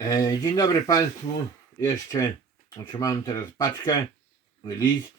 E, dzień dobry Państwu. Jeszcze otrzymałem teraz paczkę, list.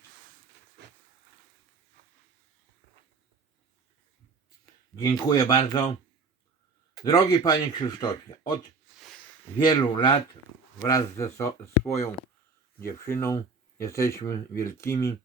Dziękuję bardzo. Drogi Panie Krzysztofie, od wielu lat wraz ze so, swoją dziewczyną jesteśmy wielkimi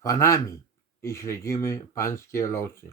fanami i śledzimy Pańskie losy.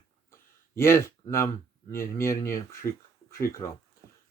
Jest nam niezmiernie przyk przykro,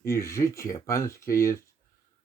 iż życie Pańskie jest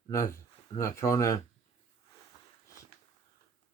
naznaczone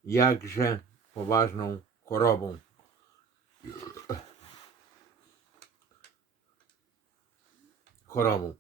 jakże poważną chorobą. Chorobą.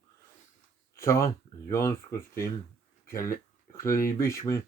Co w związku z tym chcieli- chcielibyśmy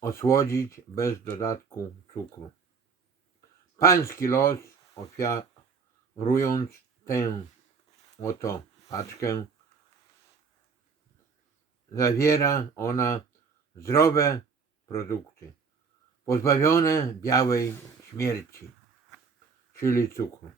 osłodzić bez dodatku cukru. Pański los ofiarując tę oto paczkę zawiera ona zdrowe produkty, pozbawione białej śmierci, czyli cukru.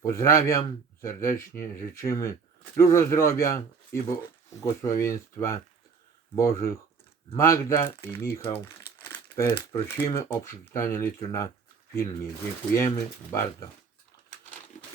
Pozdrawiam serdecznie, życzymy dużo zdrowia i błogosławieństwa Bożych. Magda i Michał PS. Prosimy o przeczytanie listu na filmie. Dziękujemy bardzo.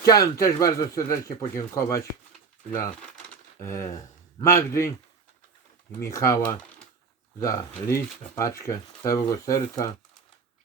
Chciałem też bardzo serdecznie podziękować dla e, Magdy Michała za list, za paczkę z całego serca.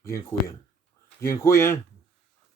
Dziękuję. Dziękuję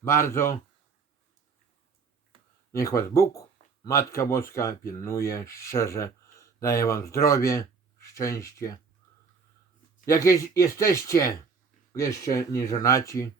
bardzo. Niech Was Bóg, Matka Boska pilnuje szczerze. Daje Wam zdrowie, szczęście. Jak jest, jesteście jeszcze nie żonaci,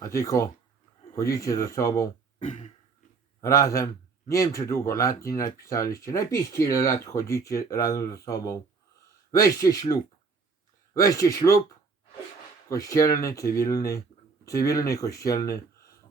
a tylko chodzicie ze sobą razem, nie wiem czy długo lat nie napisaliście, napiszcie ile lat chodzicie razem ze sobą. Weźcie ślub. Weźcie ślub kościelny, cywilny, cywilny, kościelny.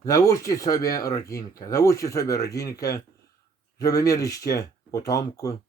Załóżcie sobie rodzinkę. Załóżcie sobie rodzinkę, żeby mieliście potomków,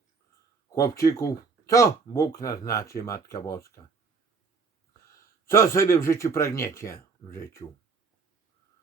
chłopczyków. Co Bóg naznaczy, Matka Boska? Co sobie w życiu pragniecie w życiu?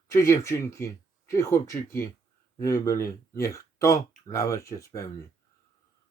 Czy dziewczynki, czy chłopczyki, żeby byli. Niech to dla was się spełni.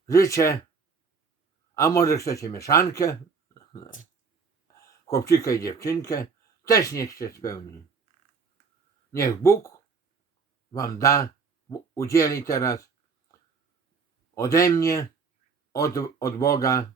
Życzę, a może chcecie mieszankę? Chłopczyka i dziewczynkę, też niech się spełni. Niech Bóg wam da, udzieli teraz ode mnie, od, od Boga,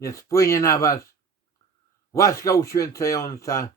niech spłynie na was łaska uświęcająca,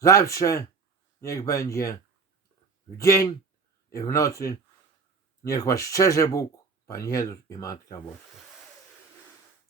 zawsze niech będzie w dzień i w nocy. Niech was szczerze Bóg, Pan Jezus i Matka Boska.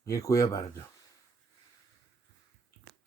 Dziękuję bardzo.